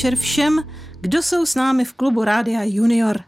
večer všem, kdo jsou s námi v klubu Rádia Junior.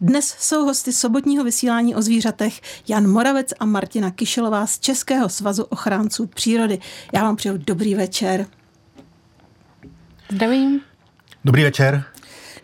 Dnes jsou hosty sobotního vysílání o zvířatech Jan Moravec a Martina Kyšelová z Českého svazu ochránců přírody. Já vám přeju dobrý večer. Zdravím. Dobrý večer.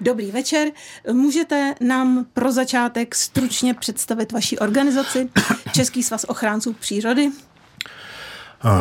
Dobrý večer. Můžete nám pro začátek stručně představit vaši organizaci Český svaz ochránců přírody?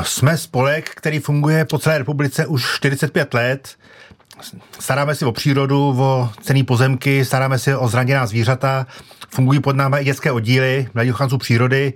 Jsme spolek, který funguje po celé republice už 45 let. Staráme se o přírodu, o cený pozemky, staráme se o zraněná zvířata. Fungují pod námi i dětské oddíly Mladí ochránců přírody.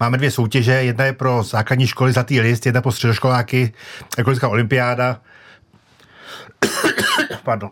Máme dvě soutěže, jedna je pro základní školy Zlatý list, jedna pro středoškoláky, ekologická olympiáda. Pardon.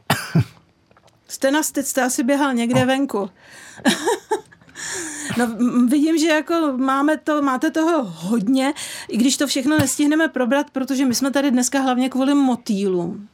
Jste na styc, jste asi běhal někde no. venku. No, vidím, že jako máme to, máte toho hodně, i když to všechno nestihneme probrat, protože my jsme tady dneska hlavně kvůli motýlům.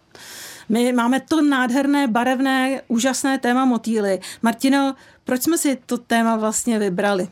My máme to nádherné, barevné, úžasné téma motýly. Martino, proč jsme si to téma vlastně vybrali?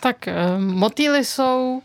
Tak eh, motýly jsou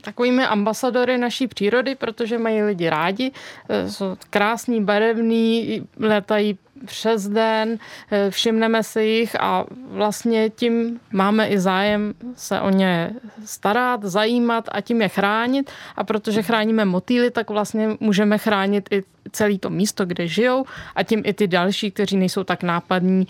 takovými ambasadory naší přírody, protože mají lidi rádi. Eh, jsou krásný, barevný, letají přes den, eh, všimneme si jich a vlastně tím máme i zájem se o ně starat, zajímat a tím je chránit. A protože chráníme motýly, tak vlastně můžeme chránit i celé to místo, kde žijou a tím i ty další, kteří nejsou tak nápadní,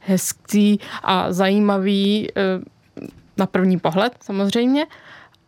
hezký a zajímaví na první pohled samozřejmě.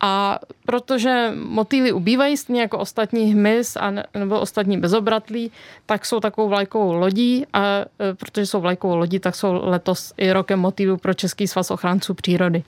A protože motýly ubývají stejně jako ostatní hmyz a ne, nebo ostatní bezobratlí, tak jsou takovou vlajkovou lodí a e, protože jsou vlajkovou lodí, tak jsou letos i rokem motýlů pro Český svaz ochránců přírody.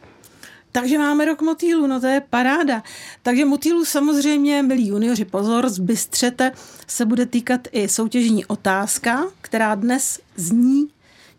Takže máme rok motýlů, no to je paráda. Takže motýlů samozřejmě, milí junioři, pozor, zbystřete, se bude týkat i soutěžní otázka, která dnes zní,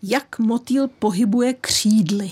jak motýl pohybuje křídly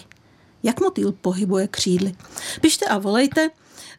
jak motýl pohybuje křídly. Pište a volejte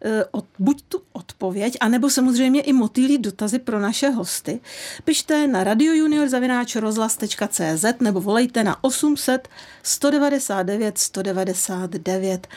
eh, od, buď tu odpověď, anebo samozřejmě i motýlí dotazy pro naše hosty. Pište na radiojuniorzavináčrozhlas.cz nebo volejte na 800 199 199.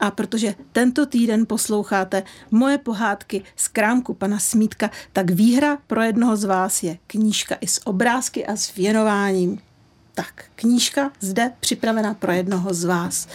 A protože tento týden posloucháte moje pohádky z krámku pana Smítka, tak výhra pro jednoho z vás je knížka i s obrázky a s věnováním. Tak, knížka zde připravená pro jednoho z vás.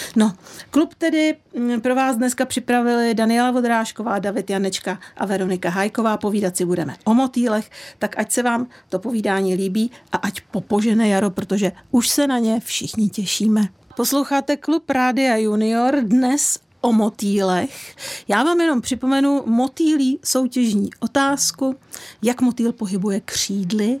No, klub tedy mm, pro vás dneska připravili Daniela Vodrášková, David Janečka a Veronika Hajková. Povídat si budeme o motýlech, tak ať se vám to povídání líbí a ať popožene jaro, protože už se na ně všichni těšíme. Posloucháte klub Rádia Junior dnes o motýlech. Já vám jenom připomenu motýlí soutěžní otázku, jak motýl pohybuje křídly.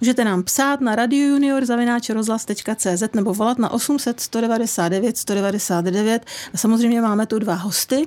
Můžete nám psát na radiojunior.cz nebo volat na 800 199 199 a samozřejmě máme tu dva hosty.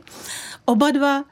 Oba dva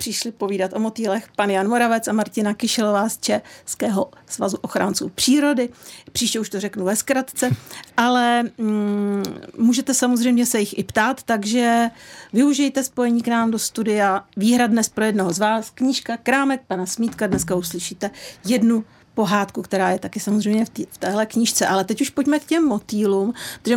přišli povídat o motýlech pan Jan Moravec a Martina Kyšelová z Českého svazu ochránců přírody. Příště už to řeknu ve zkratce, ale mm, můžete samozřejmě se jich i ptát, takže využijte spojení k nám do studia. Výhra dnes pro jednoho z vás, knížka Krámek pana Smítka. Dneska uslyšíte jednu pohádku, která je taky samozřejmě v, tý, v téhle knížce. Ale teď už pojďme k těm motýlům, protože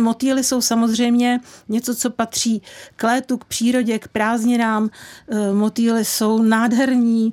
motýly jsou samozřejmě něco, co patří k létu, k přírodě, k prázdninám. E, motýly jsou nádherní, e,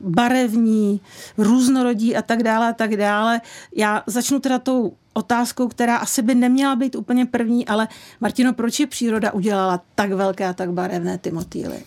barevní, různorodí a tak dále a tak dále. Já začnu teda tou otázkou, která asi by neměla být úplně první, ale Martino, proč je příroda udělala tak velké a tak barevné ty motýly?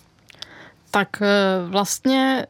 Tak e, vlastně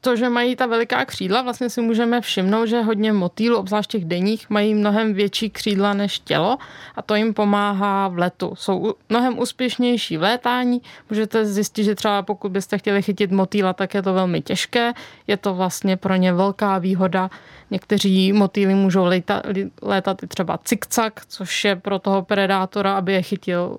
to, že mají ta veliká křídla, vlastně si můžeme všimnout, že hodně motýlů, obzvlášť těch denních, mají mnohem větší křídla než tělo a to jim pomáhá v letu. Jsou mnohem úspěšnější v létání. Můžete zjistit, že třeba pokud byste chtěli chytit motýla, tak je to velmi těžké. Je to vlastně pro ně velká výhoda. Někteří motýly můžou létat, létat i třeba cikcak, což je pro toho predátora, aby je chytil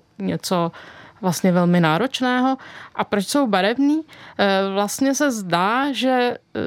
něco vlastně velmi náročného. A proč jsou barevný? Eh, vlastně se zdá, že eh,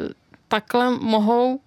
takhle mohou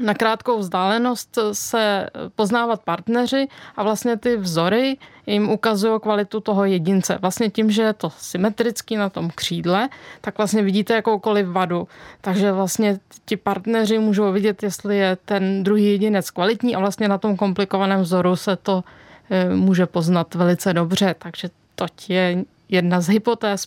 na krátkou vzdálenost se poznávat partneři a vlastně ty vzory jim ukazují kvalitu toho jedince. Vlastně tím, že je to symetrický na tom křídle, tak vlastně vidíte jakoukoliv vadu. Takže vlastně ti partneři můžou vidět, jestli je ten druhý jedinec kvalitní a vlastně na tom komplikovaném vzoru se to eh, může poznat velice dobře. Takže toť je jedna z hypotéz,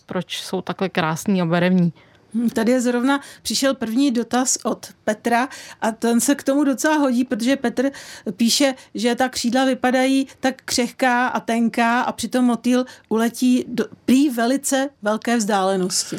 proč jsou takhle krásní a barevní. Hm, tady je zrovna, přišel první dotaz od Petra a ten se k tomu docela hodí, protože Petr píše, že ta křídla vypadají tak křehká a tenká a přitom motýl uletí do prý velice velké vzdálenosti.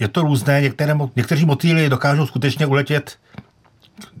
Je to různé, některé, někteří motýly dokážou skutečně uletět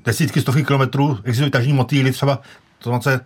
desítky, stovky kilometrů, existují tažní motýly, třeba to se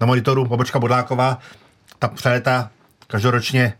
na monitoru Bobočka Bodláková, ta přeletá každoročně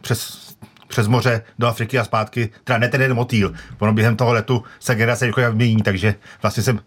přes přes moře do Afriky a zpátky, teda ne ten jeden motýl, ono během toho letu se generace jako mění, takže vlastně jsem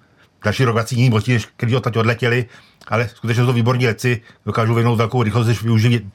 další rok vrací jiný motýl, než když odtaď odletěli, ale skutečně jsou to výborní leci, dokážou vyvinout velkou rychlost, když využijí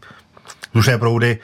duše proudy,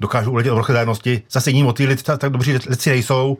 dokážou uletět obrovské dálnosti. Zase jiní motýly tak dobří leci nejsou,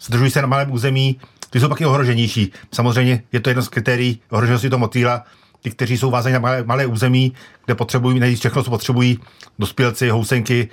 zdržují se na malém území, ty jsou pak i ohroženější. Samozřejmě je to jedno z kritérií ohroženosti toho motýla, ty, kteří jsou vázaní na malé, malé území, kde potřebují nejvíc všechno, co potřebují, dospělci, housenky,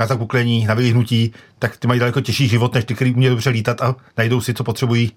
na zakuklení, na vyhnutí, tak ty mají daleko těžší život, než ty, kteří umějí dobře lítat a najdou si, co potřebují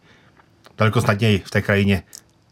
daleko snadněji v té krajině.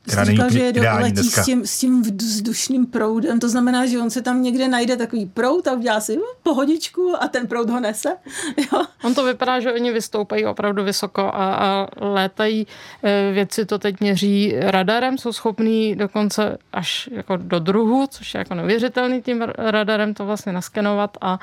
Která říkal, že je do, letí dneska. s tím, s tím vzdušným proudem, to znamená, že on se tam někde najde takový proud a udělá si hm, pohodičku a ten proud ho nese. Jo. On to vypadá, že oni vystoupají opravdu vysoko a, a létají. E, vědci to teď měří radarem, jsou schopní dokonce až jako do druhu, což je jako neuvěřitelný tím radarem to vlastně naskenovat a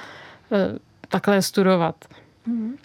e, takhle studovat. Hmm.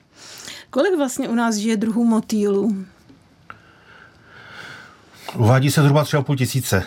Kolik vlastně u nás žije druhů motýlů? Uvádí se zhruba 3,5 tisíce.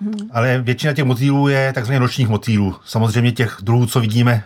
Hmm. Ale většina těch motýlů je takzvaně nočních motýlů. Samozřejmě těch druhů, co vidíme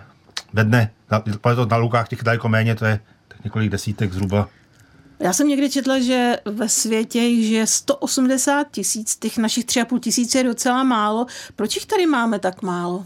ve dne, na, na lukách těch daleko méně, to je tak několik desítek zhruba. Já jsem někdy četla, že ve světě je 180 tisíc, těch našich 3,5 tisíc je docela málo. Proč jich tady máme tak málo?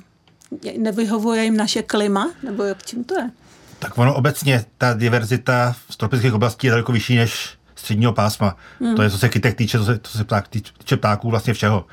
Nevyhovuje jim naše klima? Nebo jak čím to je? Tak ono obecně, ta diverzita v tropických oblastí je daleko vyšší než středního pásma. Hmm. To je, co se kytek týče, co se, co se pták, týče ptáků, vlastně všeho.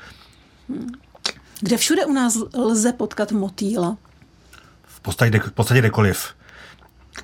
Hmm. Kde všude u nás lze potkat motýla? V podstatě, v podstatě kdekoliv.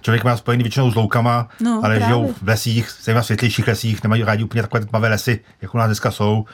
Člověk má spojený většinou s loukama, no, ale právě. žijou v lesích, zejména světlejších lesích, nemají rádi úplně takové tmavé lesy, jako u nás dneska jsou.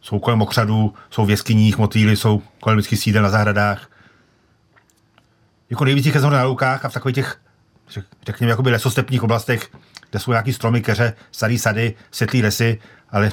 Jsou kolem okřadů, jsou v jeskyních, motýly, jsou kolem lidských sídel na zahradách. Jako nejvíc jich na loukách a v takových těch, řekněme, jakoby lesostepních oblastech, kde jsou nějaký stromy, keře, starý sady, světlý lesy, ale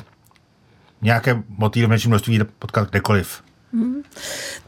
nějaké motýly v menším množství potkat kdekoliv. Hmm.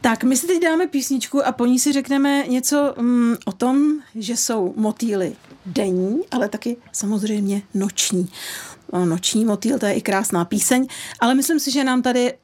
Tak my si teď dáme písničku a po ní si řekneme něco um, o tom, že jsou motýly denní, ale taky samozřejmě noční noční motýl, to je i krásná píseň, ale myslím si, že nám tady uh,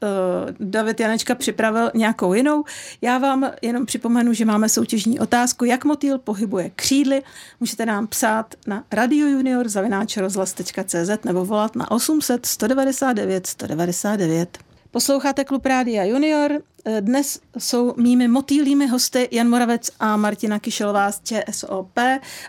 David Janečka připravil nějakou jinou. Já vám jenom připomenu, že máme soutěžní otázku, jak motýl pohybuje křídly. Můžete nám psát na radiojunior.cz nebo volat na 800 199 199. Posloucháte Klub Rádia Junior. Dnes jsou mými motýlými hosty Jan Moravec a Martina Kyšelová z ČSOP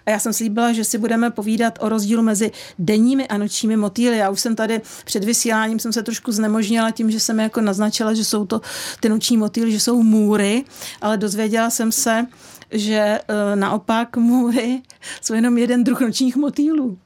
a já jsem slíbila, že si budeme povídat o rozdílu mezi denními a nočními motýly. Já už jsem tady před vysíláním jsem se trošku znemožnila tím, že jsem jako naznačila, že jsou to ty noční motýly, že jsou můry, ale dozvěděla jsem se, že e, naopak můry jsou jenom jeden druh nočních motýlů.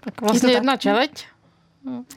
Tak vlastně je jedna tak? čeleť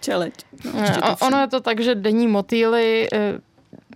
Čeleť. No, no ono je to tak, že denní motýly eh,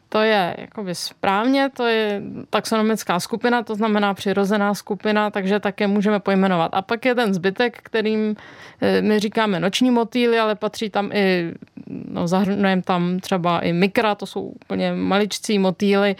to je jakoby správně, to je taxonomická skupina, to znamená přirozená skupina, takže také můžeme pojmenovat. A pak je ten zbytek, kterým eh, my říkáme noční motýly, ale patří tam i, no zahrnujeme tam třeba i mikra, to jsou úplně maličcí motýly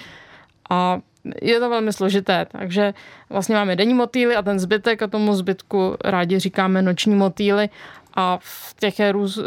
a je to velmi složité, takže vlastně máme denní motýly a ten zbytek a tomu zbytku rádi říkáme noční motýly a v těch je růz, eh,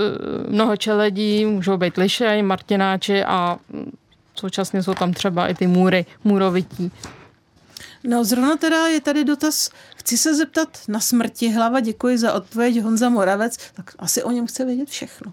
mnoho čeledí, můžou být lišej, martináči a současně jsou tam třeba i ty můry, můrovití. No zrovna teda je tady dotaz, chci se zeptat na smrti hlava, děkuji za odpověď Honza Moravec, tak asi o něm chce vědět všechno.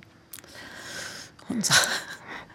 Honza.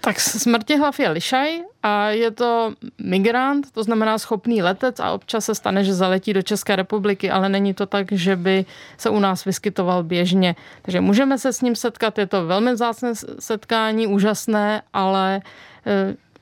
Tak smrtihlav je lišaj a je to migrant, to znamená schopný letec a občas se stane, že zaletí do České republiky, ale není to tak, že by se u nás vyskytoval běžně. Takže můžeme se s ním setkat, je to velmi vzácné setkání, úžasné, ale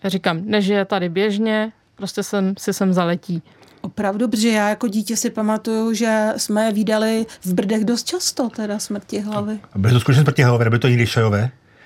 e, říkám, nežije tady běžně, prostě sem, si sem zaletí. Opravdu, protože já jako dítě si pamatuju, že jsme je výdali v Brdech dost často, teda smrti hlavy. Byly to skutečně smrti hlavy, nebo to i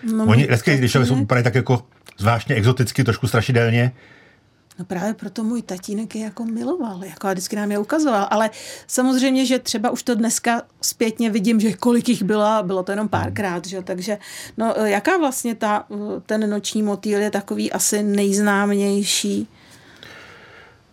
No, Oni, dneska, když jsou vypadají tak jako zvláštně exoticky, trošku strašidelně. No právě proto můj tatínek je jako miloval, jako a vždycky nám je ukazoval, ale samozřejmě, že třeba už to dneska zpětně vidím, že kolik jich bylo, bylo to jenom párkrát, že? takže no, jaká vlastně ta, ten noční motýl je takový asi nejznámější?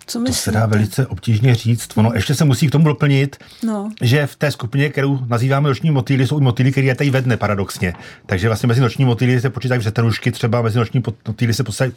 Co to se dá velice obtížně říct. Ono ještě se musí k tomu doplnit, no. že v té skupině, kterou nazýváme noční motýly, jsou i motýly, které je tady ve dne paradoxně. Takže vlastně mezi noční motýly se počítají vřetenušky, třeba mezi noční motýly se počítají,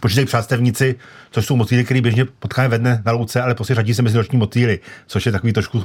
počítají přástevníci, což jsou motýly, které běžně potkáme ve dne na louce, ale prostě řadí se mezi noční motýly, což je takový trošku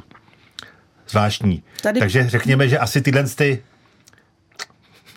zvláštní. Tady... Takže řekněme, že asi tyhle ty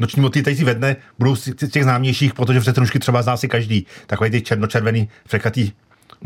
noční motýly tady ve dne budou z těch známějších, protože vřetenušky třeba zná si každý. Takový ty černočervený, frekatý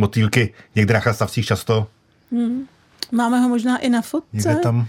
motýlky někde na chlastavcích často. Hmm. Máme ho možná i na fotce. Někde tam.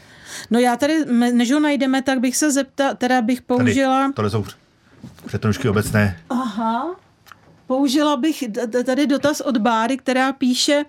No já tady, než ho najdeme, tak bych se zeptala, teda bych použila... Tady, tohle jsou přetonušky obecné. Aha. Použila bych tady dotaz od Báry, která píše,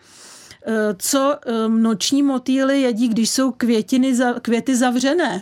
eh, co eh, noční motýly jedí, když jsou květiny, květy zavřené.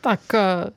Tak eh,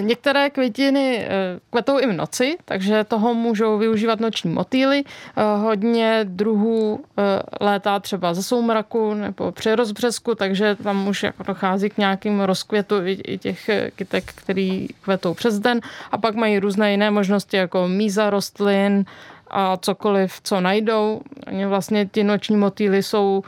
Některé květiny eh, kvetou i v noci, takže toho můžou využívat noční motýly. Eh, hodně druhů eh, létá třeba ze soumraku nebo při rozbřesku, takže tam už jako dochází k nějakým rozkvětu i těch kytek, který kvetou přes den. A pak mají různé jiné možnosti, jako míza rostlin, a cokoliv, co najdou. Oni vlastně ty noční motýly jsou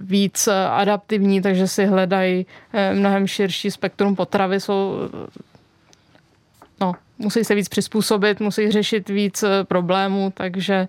víc adaptivní, takže si hledají mnohem širší spektrum potravy, jsou musí se víc přizpůsobit, musí řešit víc eh, problémů, takže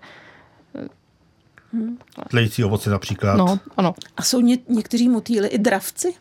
hmm. Tlející ovoce například. No, ano. A jsou ně, někteří motýly i dravci?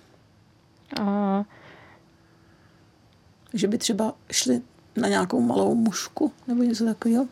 A... Že by třeba šli na nějakou malou mušku nebo něco takového?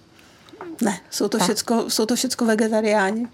Ne, jsou to, všecko, jsou to všecko vegetariáni.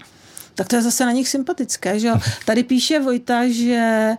Tak to je zase na nich sympatické, že jo? Tady píše Vojta, že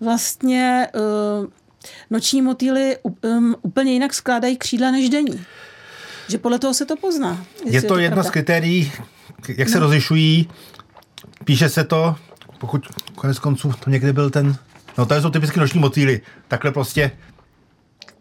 vlastně uh, noční motýly um, úplně jinak skládají křídla než denní. Že podle toho se to pozná. Je to, je to jedno z kritérií, jak se no. rozlišují. Píše se to, pokud konec konců to někdy byl ten... No to jsou typicky noční motýly. Takhle prostě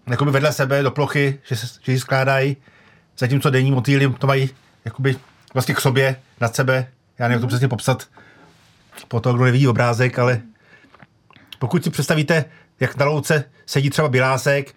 jakoby vedle sebe do plochy, že se že skládají. Zatímco denní motýly to mají jakoby vlastně k sobě, nad sebe. Já nevím, jak to přesně popsat po toho, kdo nevidí obrázek, ale pokud si představíte jak na louce sedí třeba bilásek,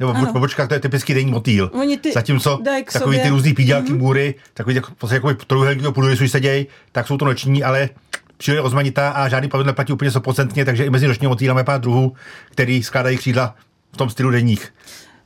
nebo v pobočkách to je typický denní motýl. Oni ty Zatímco takový ty různý pídělky, mm-hmm. můry, takový jako, trojuhelníkové půdorysu sedějí, tak jsou to noční, ale příroda rozmanitá a žádný pravidlo neplatí úplně 100%, takže i mezi nočními motýlami je pár druhů, který skládají křídla v tom stylu denních.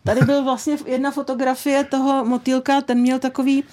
Tady byl vlastně jedna fotografie toho motýlka, ten měl takový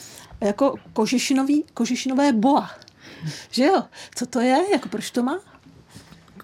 jako kožešinový, kožešinové boa. Že jo? Co to je? Jako proč to má?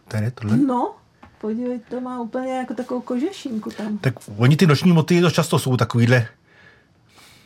Tady tohle? No, podívej, to má úplně jako takovou kožešínku tam. Tak oni ty noční moty dost často jsou takovýhle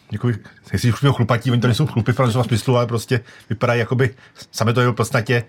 Děkuji. Jestli už chlupatí, oni to nejsou chlupy v francouzském smyslu, ale prostě vypadají jakoby, sami to je v podstatě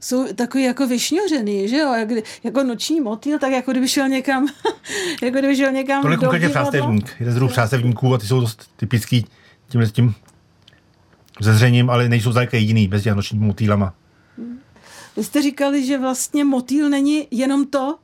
jsou takový jako vyšňořený, že jo, jak, jako noční motýl, tak jako kdyby šel někam, jako kdyby šel někam Tohle konkrétně přástevník, jeden z druhů přástevníků a ty jsou dost typický tím, tím zezřením, ale nejsou zdaleka jediný mezi nočními motýlama. Hmm. Vy jste říkali, že vlastně motýl není jenom to,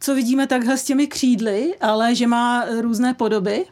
co vidíme takhle s těmi křídly, ale že má různé podoby.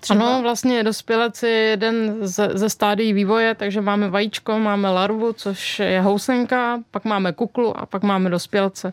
Třeba? Ano, vlastně dospělec je jeden ze, ze stádií vývoje, takže máme vajíčko, máme larvu, což je housenka, pak máme kuklu a pak máme dospělce.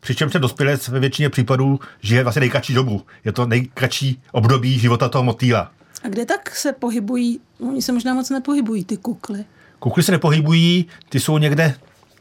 Přičemž ten dospělec ve většině případů žije vlastně nejkratší dobu. Je to nejkratší období života toho motýla. A kde tak se pohybují? Oni se možná moc nepohybují, ty kukly. Kukly se nepohybují, ty jsou někde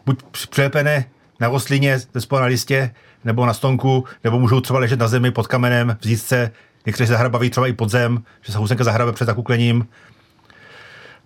buď přilepené na rostlině, ze na listě, nebo na stonku, nebo můžou třeba ležet na zemi pod kamenem, vzít se, někteří se zahrabaví třeba i pod zem, že se housenka zahrabe před zakuklením.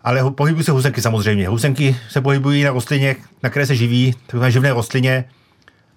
Ale pohybují se housenky samozřejmě. Housenky se pohybují na rostlině, na které se živí, takové živné rostlině.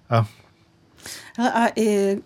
A, a i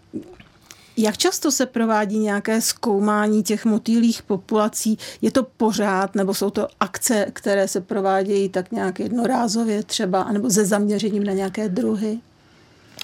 jak často se provádí nějaké zkoumání těch motýlých populací? Je to pořád, nebo jsou to akce, které se provádějí tak nějak jednorázově třeba, anebo se zaměřením na nějaké druhy?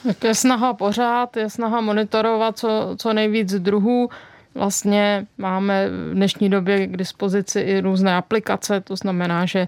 Tak je snaha pořád, je snaha monitorovat co, co nejvíc druhů. Vlastně máme v dnešní době k dispozici i různé aplikace, to znamená, že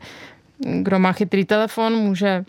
kdo má chytrý telefon, může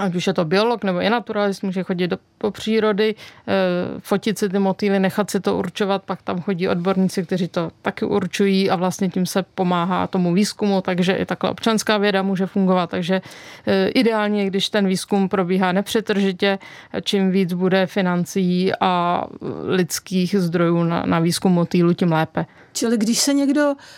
ať už je to biolog nebo je naturalist, může chodit do, po přírody, e, fotit si ty motýly, nechat si to určovat, pak tam chodí odborníci, kteří to taky určují a vlastně tím se pomáhá tomu výzkumu, takže i takhle občanská věda může fungovat. Takže e, ideálně, když ten výzkum probíhá nepřetržitě, čím víc bude financí a lidských zdrojů na, na výzkum motýlu, tím lépe. Čili když se někdo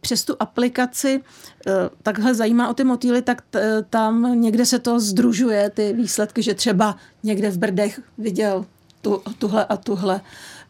přes tu aplikaci eh, takhle zajímá o ty motýly, tak tam někde se to združuje, ty výsledky, že třeba někde v Brdech viděl tu, tuhle a tuhle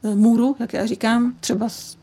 eh, můru, jak já říkám, třeba z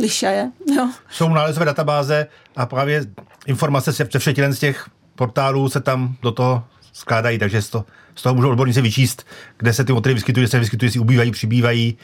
Lišaje. Jo. Jsou nálezové databáze a právě informace se ze všech z těch portálů se tam do toho skládají, takže z toho, z toho můžou odborníci vyčíst, kde se ty motýly vyskytují, se vyskytují, jestli ubývají, přibývají,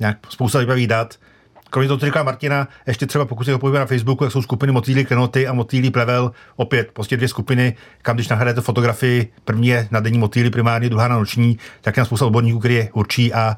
nějak spousta zajímavých dat kromě toho, co říká Martina, ještě třeba pokud si ho na Facebooku, jak jsou skupiny motýlí klenoty a motýlí plevel, opět prostě dvě skupiny, kam když nahradete fotografii, první je na denní motýly primárně, druhá na noční, tak je na spousta odborníků, který je určí a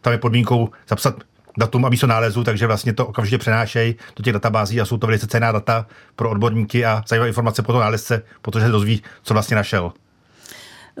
tam je podmínkou zapsat datum a místo nálezu, takže vlastně to okamžitě přenášejí do těch databází a jsou to velice cená data pro odborníky a zajímavé informace pro toho nálezce, protože se dozví, co vlastně našel.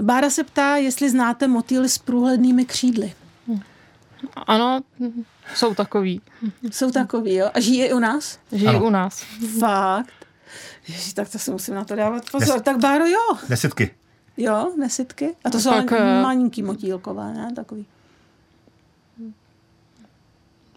Bára se ptá, jestli znáte motýly s průhlednými křídly. Ano, jsou takový. Jsou takový, jo? A žijí i u nás? Žijí ano. u nás. Fakt? Ježi, tak to si musím na to dávat pozor. Nes, tak Báro, jo. Nesytky. Jo, nesytky. A to jsou pak, eh, malinký motýlkové, ne? Takový.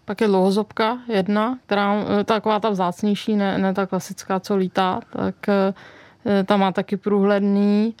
Pak je lohozobka jedna, která eh, taková ta vzácnější, ne, ne ta klasická, co lítá, tak eh, ta má taky průhledný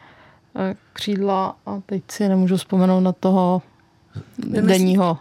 křídla a teď si nemůžu vzpomenout na toho denního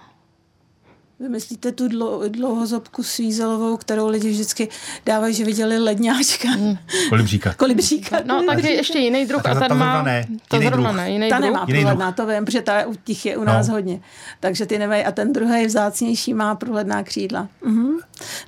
Vymyslíte tu dlouhozobku svízelovou, kterou lidi vždycky dávají, že viděli ledňáčka. Hmm. Kolibříka. Kolibříka. No, tak je ještě jiný druh. A, ten má... Ne, to jiný zrovna ne, jiný ta druh. nemá průhledná, to vím, protože ta u těch je u nás no. hodně. Takže ty nemají. A ten druhý vzácnější má průhledná křídla. Mhm.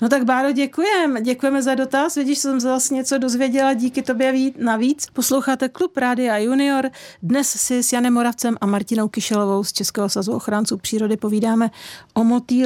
No tak Báro, děkujeme. Děkujeme za dotaz. Vidíš, jsem zase něco dozvěděla díky tobě navíc. Posloucháte Klub Rádia Junior. Dnes si s Janem Moravcem a Martinou Kyšelovou z Českého svazu ochránců přírody povídáme o motýlech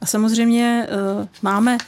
a samozřejmě uh, máme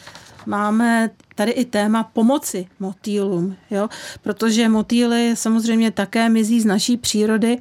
máme tady i téma pomoci motýlům, jo? protože motýly samozřejmě také mizí z naší přírody.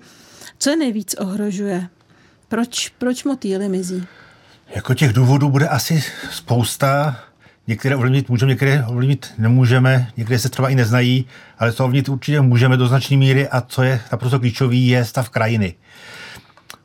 Co je nejvíc ohrožuje? Proč, proč motýly mizí? Jako těch důvodů bude asi spousta. Některé ovlivnit můžeme, některé ovlivnit nemůžeme, některé se třeba i neznají, ale co ovlivnit určitě můžeme do značné míry a co je naprosto klíčový, je stav krajiny.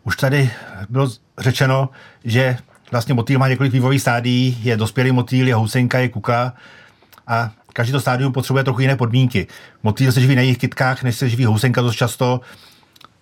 Už tady bylo řečeno, že vlastně motýl má několik vývojových stádií, je dospělý motýl, je housenka, je kuka a každý to stádium potřebuje trochu jiné podmínky. Motýl se živí na jejich kytkách, než se živí housenka dost často,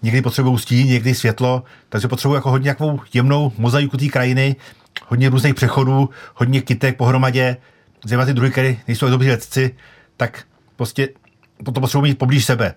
někdy potřebují stín, někdy světlo, takže potřebují jako hodně nějakou jemnou mozaiku té krajiny, hodně různých přechodů, hodně kytek pohromadě, zejména ty druhy, které nejsou dobří letci, tak prostě to potřebují mít poblíž sebe.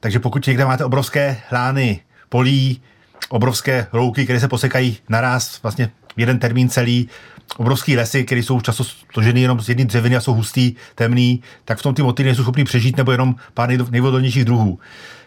Takže pokud někde máte obrovské lány, polí, obrovské louky, které se posekají naraz, vlastně jeden termín celý, obrovský lesy, které jsou často složeny jenom z jedné dřeviny a jsou hustý, temný, tak v tom ty motýly nejsou schopný přežít nebo jenom pár nejvodolnějších druhů.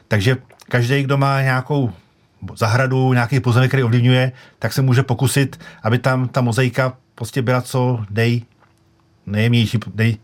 Takže každý, kdo má nějakou zahradu, nějaký pozemek, který ovlivňuje, tak se může pokusit, aby tam ta mozaika prostě byla co nej, nejjemnější, nej,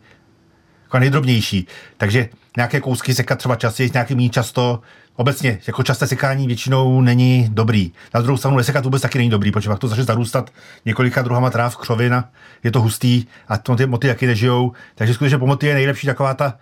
jako nejdrobnější. Takže nějaké kousky sekat třeba častěji, nějaký méně často. Obecně, jako časté sekání většinou není dobrý. Na druhou stranu nesekat vůbec taky není dobrý, protože pak to začne zarůstat několika druhama tráv, křovina, je to hustý a to ty moty taky nežijou. Takže skutečně pomoty je nejlepší taková ta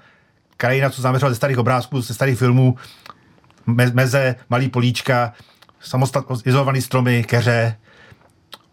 krajina, co známe ze starých obrázků, ze starých filmů, meze, malý políčka, samostat, izolovaný stromy, keře,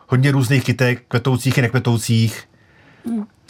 hodně různých kytek, kvetoucích i nekvetoucích. K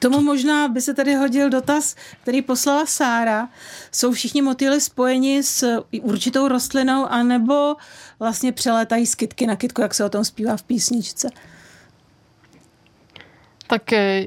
tomu možná by se tady hodil dotaz, který poslala Sára. Jsou všichni motýly spojeni s určitou rostlinou, anebo vlastně přelétají z kytky na kytku, jak se o tom zpívá v písničce? Tak eh,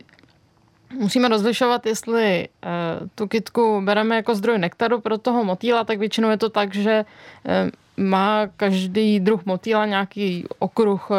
musíme rozlišovat, jestli uh, tu kytku bereme jako zdroj nektaru pro toho motýla, tak většinou je to tak, že uh, má každý druh motýla nějaký okruh uh,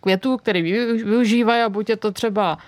květů, který využívají a buď je to třeba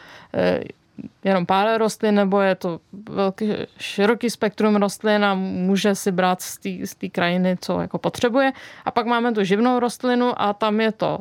jenom pár rostlin, nebo je to velký, široký spektrum rostlin a může si brát z té krajiny, co jako potřebuje. A pak máme tu živnou rostlinu a tam je to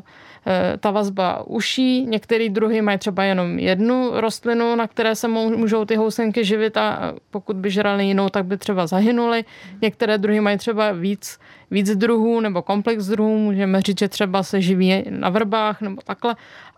Eh, ta vazba uší. Některé druhy mají třeba jenom jednu rostlinu, na které se můžou ty housenky živit a pokud by žrali jinou, tak by třeba zahynuli. Některé druhy mají třeba víc, víc druhů nebo komplex druhů. Můžeme říct, že třeba se živí na vrbách nebo takhle,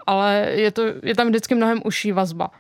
ale je, to, je tam vždycky mnohem uší vazba.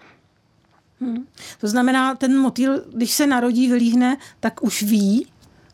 Hmm. To znamená, ten motýl, když se narodí, vylíhne, tak už ví,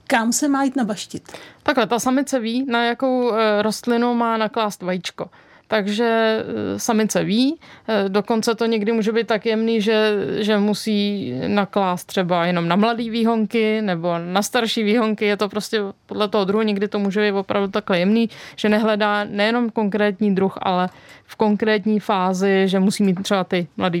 kam se má jít nabaštit? Takhle, ta samice ví, na jakou eh, rostlinu má naklást vajíčko. Takže eh, samice ví, eh, dokonce to někdy může být tak jemný, že, že musí naklást třeba jenom na mladý výhonky nebo na starší výhonky. Je to prostě podle toho druhu, někdy to může být opravdu takhle jemný, že nehledá nejenom konkrétní druh, ale v konkrétní fázi, že musí mít třeba ty mladý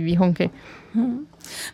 výhonky. Hmm.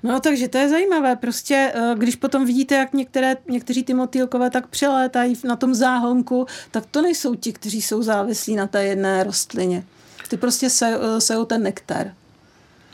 No takže to je zajímavé. Prostě eh, když potom vidíte, jak některé, někteří ty motýlkové tak přilétají na tom záhonku, tak to nejsou ti, kteří jsou závislí na té jedné rostlině. Ty prostě eh, sejou ten nektar.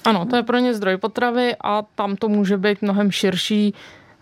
Ano, to je pro ně zdroj potravy a tam to může být mnohem širší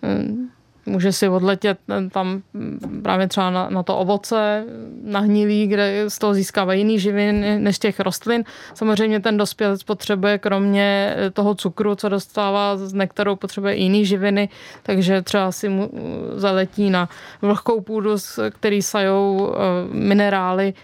hm, může si odletět eh, tam mm, právě třeba na, na to ovoce nahnilý, kde z toho získává jiný živin než těch rostlin. Samozřejmě ten dospělec potřebuje kromě eh, toho cukru, co dostává z nektaru, potřebuje jiný živiny, takže třeba si mu eh, zaletí na vlhkou půdu, z který sajou minerály,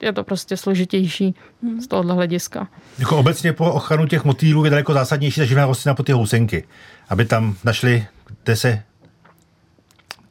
je to prostě složitější z tohohle hlediska. Jako obecně po ochranu těch motýlů je daleko zásadnější ta živná rostlina po ty housenky, aby tam našli, kde se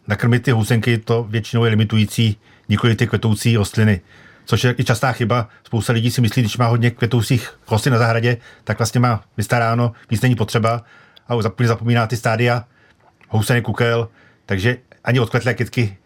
nakrmit ty housenky, to většinou je limitující nikoli ty kvetoucí rostliny. Což je i častá chyba. Spousta lidí si myslí, když má hodně kvetoucích rostlin na zahradě, tak vlastně má vystaráno, víc není potřeba a úplně zapomíná ty stádia housenek, kukel, takže ani odkvetlé kytky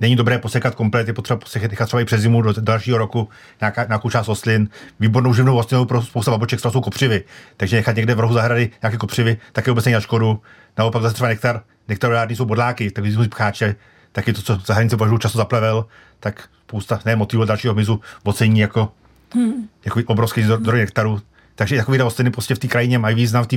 není dobré posekat komplet, je potřeba posekat nechat třeba i přes zimu do, dalšího roku nějaká, nějakou část rostlin. Výbornou živnou rostlinou pro spousta baboček jsou kopřivy, takže nechat někde v rohu zahrady nějaké kopřivy taky vůbec není na škodu. Naopak zase třeba nektar nektarárny jsou bodláky, tak když jsou pcháče, taky to, co za hranice považuji často za plevel, tak spousta ne motivů dalšího hmyzu ocení jako, hmm. jako obrovský zdroj nektaru. Takže takové rostliny prostě v té krajině mají význam v té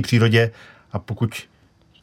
přírodě a pokud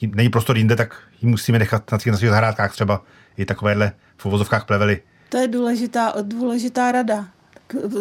není prostor jinde, tak ji musíme nechat na těch, na těch zahrádkách třeba i takovéhle v uvozovkách plevely. To je důležitá, důležitá rada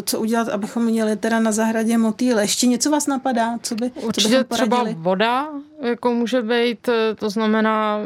co udělat, abychom měli teda na zahradě motýle. Ještě něco vás napadá? Co by, Určitě co třeba voda jako může být, to znamená,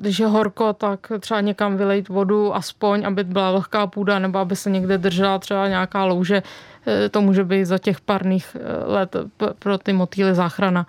když je horko, tak třeba někam vylejt vodu aspoň, aby byla lehká půda, nebo aby se někde držela třeba nějaká louže. To může být za těch parných let pro ty motýly záchrana.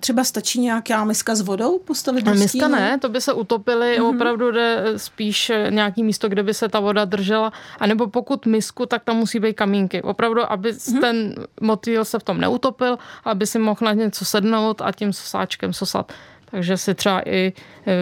Třeba stačí nějaká miska s vodou postavit do Miska ne, to by se utopily, mm-hmm. opravdu jde spíš nějaký místo, kde by se ta voda držela, a nebo pokud misku, tak tam musí být kamínky. Opravdu, aby mm-hmm. ten motýl se v tom neutopil, aby si mohl na něco sednout a tím sosáčkem sosat. Takže si třeba i e,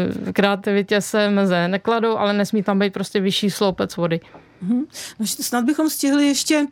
v kreativitě se meze nekladou, ale nesmí tam být prostě vyšší sloupec vody. Mm-hmm. No, snad bychom stihli ještě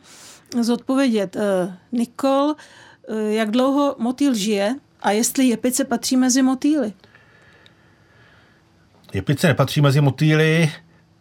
zodpovědět. Uh, Nikol, jak dlouho motýl žije? A jestli jepice patří mezi motýly? Jepice nepatří mezi motýly.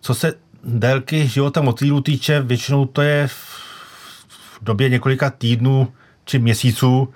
Co se délky života motýlů týče, většinou to je v době několika týdnů či měsíců.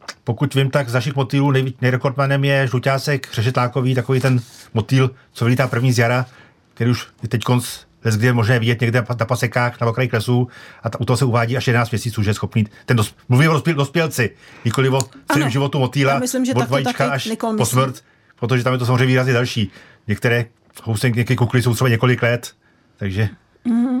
Pokud vím, tak z našich motýlů nejrekordmanem je žluťásek křešetlákový, takový ten motýl, co vylítá první z jara, který už teď konc kde je možné vidět někde na pasekách, na okraji klesů a ta, u toho se uvádí až 11 měsíců, že je schopný ten dos, mluví o dospěl, dospělci, nikoli o celém životu motýla, myslím, že od vajíčka až po smrt, protože tam je to samozřejmě výrazně další. Některé housenky, některé kukly jsou třeba několik let, takže mm-hmm.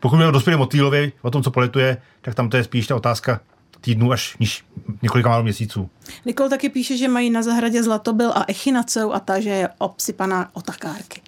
pokud mluvíme o dospělém motýlovi, o tom, co poletuje, tak tam to je spíš ta otázka týdnů až niž, několika málo měsíců. Nikol taky píše, že mají na zahradě zlatobyl a echinaceu a ta, že je obsypaná otakárky.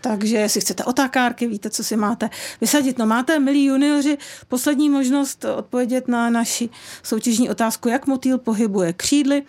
Takže jestli chcete otákárky, víte, co si máte vysadit. No máte, milí junioři, poslední možnost odpovědět na naši soutěžní otázku, jak motýl pohybuje křídly.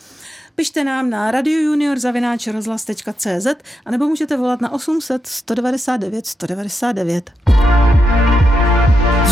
Pište nám na radiojunior.cz a nebo můžete volat na 800 199 199.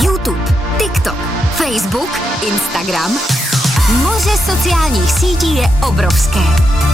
YouTube, TikTok, Facebook, Instagram Moře sociálních sítí je obrovské.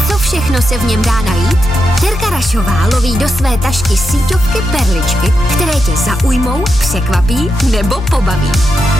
Co všechno se v něm dá najít? Terka Rašová loví do své tašky síťovky perličky, které tě zaujmou, překvapí nebo pobaví.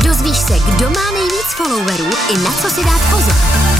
Dozvíš se, kdo má nejvíc followerů i na co si dát pozor.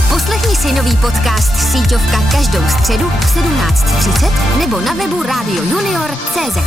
Poslechni si nový podcast Síťovka každou středu v 17.30 nebo na webu Radio Junior.cz.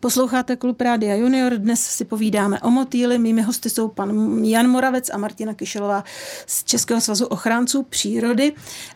Posloucháte Klub Rádia Junior, dnes si povídáme o motýli. Mými hosty jsou pan Jan Moravec a Martina Kyšelová z Českého svazu ochránců přírody.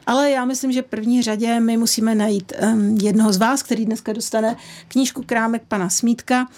Ale já myslím, že v první řadě my musíme najít um, jednoho z vás, který dneska dostane knížku Krámek pana Smítka.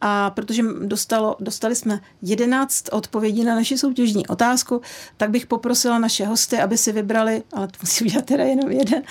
A protože dostalo, dostali jsme 11 odpovědí na naši soutěžní otázku, tak bych poprosila naše hosty, aby si vybrali, ale to musí udělat teda jenom jeden,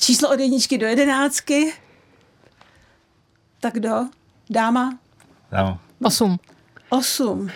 číslo od jedničky do jedenáctky. Tak kdo? Dáma? Dáma. Osm. Osm.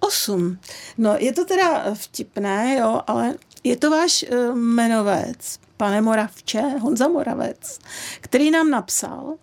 Osm. No, je to teda vtipné, jo, ale je to váš uh, jmenovec, pane Moravče, Honza Moravec, který nám napsal,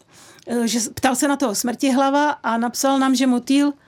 uh, že ptal se na toho smrti hlava a napsal nám, že motýl Eh,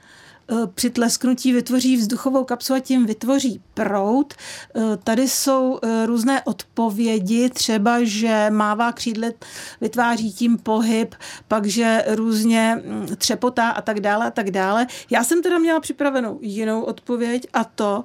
při tlesknutí vytvoří vzduchovou kapsu a tím vytvoří prout. Eh, tady jsou eh, různé odpovědi, třeba, že mává křídle, vytváří tím pohyb, pak, že různě hm, třepotá a tak dále a tak dále. Já jsem teda měla připravenou jinou odpověď a to,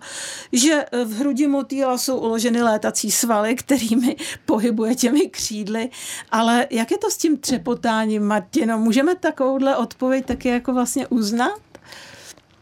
že v hrudi motýla jsou uloženy létací svaly, kterými pohybuje těmi křídly, ale jak je to s tím třepotáním, Martino? Můžeme takovouhle odpověď taky jako vlastně uznat?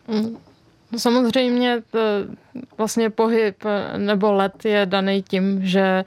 Mm. Samozřejmě to, vlastně pohyb nebo let je daný tím, že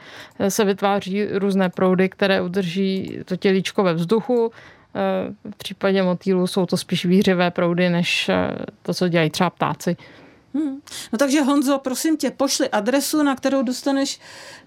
se vytváří různé proudy, které udrží to tělíčko ve vzduchu. V případě motýlů jsou to spíš výřivé proudy, než to, co dělají třeba ptáci. Hmm. No takže Honzo, prosím tě, pošli adresu, na kterou dostaneš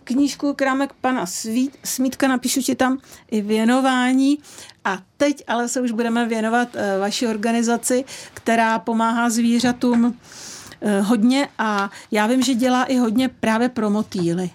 knížku Krámek pana Svít, Smítka, napíšu ti tam i věnování. A teď ale se už budeme věnovat uh, vaší organizaci, která pomáhá zvířatům uh, hodně a já vím, že dělá i hodně právě pro motýly.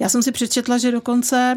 Já jsem si přečetla, že dokonce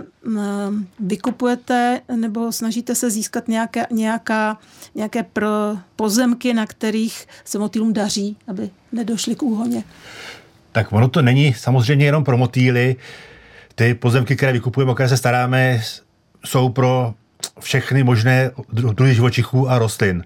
vykupujete nebo snažíte se získat nějaké, nějaká, nějaké pro pozemky, na kterých se motýlům daří, aby nedošli k úhoně. Tak ono to není samozřejmě jenom pro motýly. Ty pozemky, které vykupujeme, o které se staráme, jsou pro všechny možné druhy živočichů a rostlin.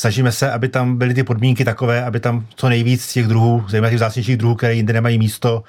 Snažíme se, aby tam byly ty podmínky takové, aby tam co nejvíc z těch druhů, zejména těch vzácnějších druhů, které jinde nemají místo,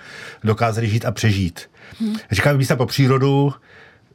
dokázali žít a přežít. Hmm. Říkáme místa po přírodu,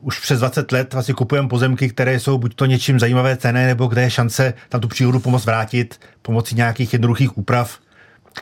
už přes 20 let vlastně kupujeme pozemky, které jsou buď to něčím zajímavé cené, nebo kde je šance tam tu přírodu pomoct vrátit pomocí nějakých jednoduchých úprav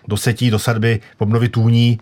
do setí, do sadby, obnovy tůní.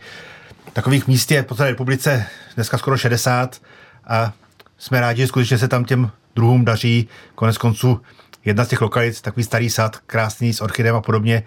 Takových míst je po celé republice dneska skoro 60 a jsme rádi, že skutečně se tam těm druhům daří. Konec konců jedna z těch lokalit, takový starý sad, krásný s orchidem a podobně,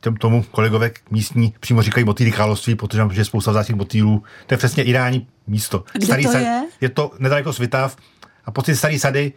těm tomu kolegové místní přímo říkají motýlí království, protože tam je spousta vzácných motýlů. To je přesně ideální místo. Kde starý to sad, je? Je to nedaleko Svitav a po ty starý sady,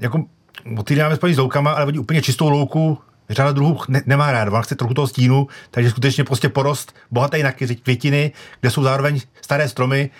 jako motýly máme spojit s loukama, ale oni úplně čistou louku řada druhů ne, nemá rád, on chce trochu toho stínu, takže skutečně prostě porost bohatý na květiny, kde jsou zároveň staré stromy,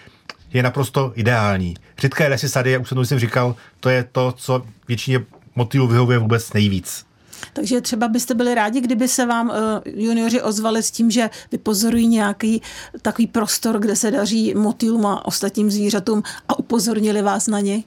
je naprosto ideální. Řidké lesy sady, jak už jsem to říkal, to je to, co většině motýlů vyhovuje vůbec nejvíc. Takže třeba byste byli rádi, kdyby se vám uh, junioři ozvali s tím, že vypozorují nějaký takový prostor, kde se daří motýlům a ostatním zvířatům a upozornili vás na ně?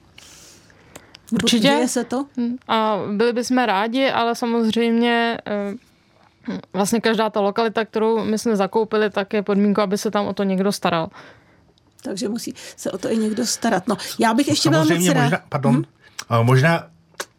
Určitě. Děje se to? Hm, a byli bychom rádi, ale samozřejmě eh, vlastně každá ta lokalita, kterou my jsme zakoupili, tak je podmínka, aby se tam o to někdo staral. Takže musí se o to i někdo starat. No, já bych ještě byla moc možná, pardon, hmm? možná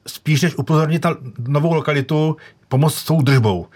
spíš než upozornit na novou lokalitu, pomoct s tou držbou.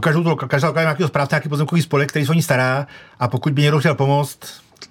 Každou, každá lokalita nějakého správce, nějaký pozemkový spolek, který se o ní stará a pokud by někdo chtěl pomoct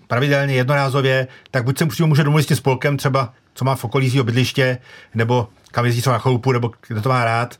pravidelně, jednorázově, tak buď se přímo může domluvit s tím spolkem, třeba co má v okolí svého bydliště, nebo kam jezdí třeba na chalupu, nebo kde to má rád.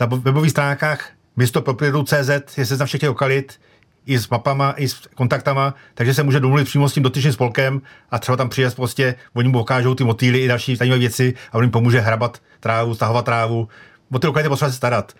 Na webových stránkách město CZ je seznam všech těch lokalit, i s mapama, i s kontaktama, takže se může domluvit přímo s tím dotyčným spolkem a třeba tam přijet prostě, oni mu ukážou ty motýly i další zajímavé věci a on jim pomůže hrabat trávu, stahovat trávu. O ty lokality potřeba se starat.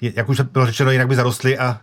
Jak už bylo řečeno, jinak by zarostly a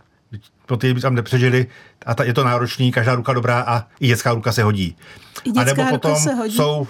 motýly by tam nepřežili a ta, je to náročný, každá ruka dobrá a i dětská ruka se hodí. I a nebo potom jsou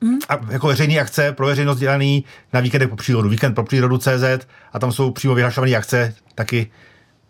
mm. a jako veřejný akce pro veřejnost dělaný na víkendech po přírodu. Víkend pro přírodu CZ a tam jsou přímo vyhlašované akce, taky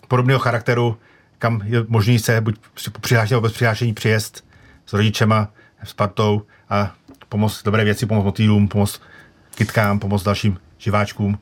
podobného charakteru, kam je možný se buď přihlášení nebo bez přihlášení přijezd s rodičema, s partou a pomoct dobré věci, pomoct motýlům, pomoct kytkám, pomoct dalším živáčkům.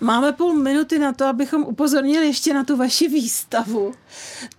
Máme půl minuty na to, abychom upozornili ještě na tu vaši výstavu.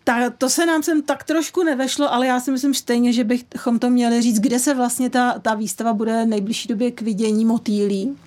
Ta, to se nám sem tak trošku nevešlo, ale já si myslím stejně, že bychom to měli říct, kde se vlastně ta, ta výstava bude v nejbližší době k vidění motýlí.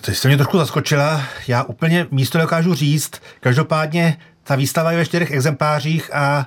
Ty jste mě trošku zaskočila. Já úplně místo dokážu říct. Každopádně ta výstava je ve čtyřech exemplářích a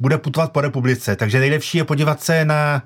bude putovat po republice. Takže nejlepší je podívat se na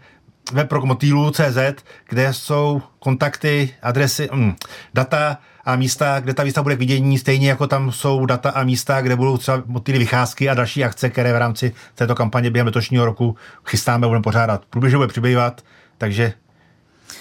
web pro CZ, kde jsou kontakty, adresy, mm, data a místa, kde ta výstava bude k vidění, stejně jako tam jsou data a místa, kde budou třeba motýly vycházky a další akce, které v rámci této kampaně během letošního roku chystáme, budeme pořádat. Průběžně bude přibývat, takže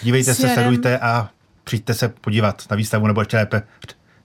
dívejte Svěrem. se, sledujte a přijďte se podívat na výstavu, nebo ještě lépe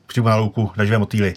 přímo na louku na živé motýly.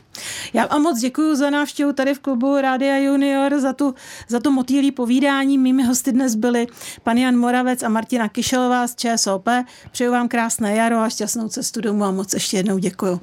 Já vám moc děkuji za návštěvu tady v klubu Rádia Junior, za, tu, za to motýlí povídání. Mými hosty dnes byli pan Jan Moravec a Martina Kyšelová z ČSOP. Přeju vám krásné jaro a šťastnou cestu domů a moc ještě jednou děkuji.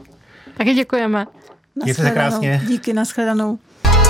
Taky děkujeme. Mějte se krásně. Díky, nashledanou.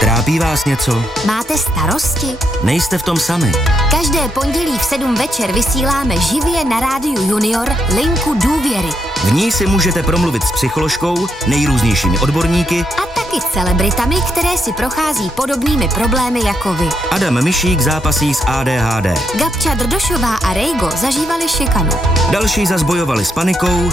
Trápí vás něco? Máte starosti? Nejste v tom sami. Každé pondělí v 7 večer vysíláme živě na rádiu Junior linku důvěry. V ní si můžete promluvit s psycholožkou, nejrůznějšími odborníky a taky s celebritami, které si prochází podobnými problémy jako vy. Adam Myšík zápasí s ADHD. Gabča Drdošová a Rejgo zažívali šikanu. Další zazbojovali s panikou,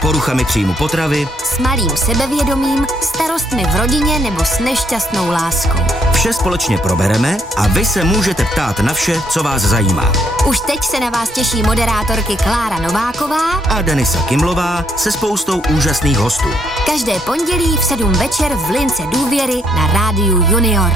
poruchami příjmu potravy, s malým sebevědomím, starostmi v rodině nebo s nešťastnou láskou. Vše společně probereme a vy se můžete ptát na vše, co vás zajímá. Už teď se na vás těší moderátorky Klára Nováková a Denisa Kimlová se spoustou úžasných hostů. Každé pondělí v 7 večer v Lince důvěry na rádiu Junior.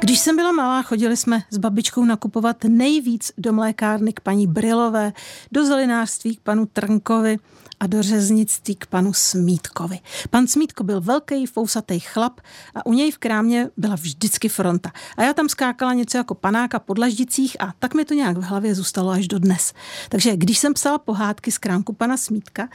Když jsem byla malá, chodili jsme s babičkou nakupovat nejvíc do mlékárny k paní Brilové, do zelinářství k panu Trnkovi a do řeznictví k panu Smítkovi. Pan Smítko byl velký, fousatý chlap a u něj v krámě byla vždycky fronta. A já tam skákala něco jako panáka po dlaždicích a tak mi to nějak v hlavě zůstalo až do dnes. Takže když jsem psala pohádky z krámku pana Smítka,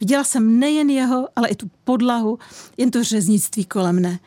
viděla jsem nejen jeho, ale i tu podlahu, jen to řeznictví kolem mne.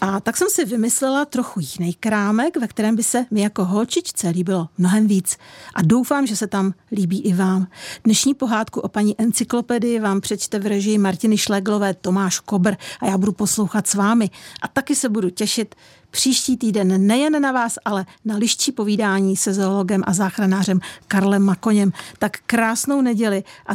A tak jsem si vymyslela trochu jiný krámek, ve kterém by se mi jako holčičce líbilo mnohem víc. A doufám, že se tam líbí i vám. Dnešní pohádku o paní encyklopedii vám přečte v režii Martiny Šleglové Tomáš Kobr a já budu poslouchat s vámi. A taky se budu těšit příští týden nejen na vás, ale na liští povídání se zoologem a záchranářem Karlem Makoněm. Tak krásnou neděli a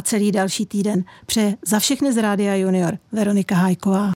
celý další týden přeje za všechny z Rádia Junior Veronika Hájková.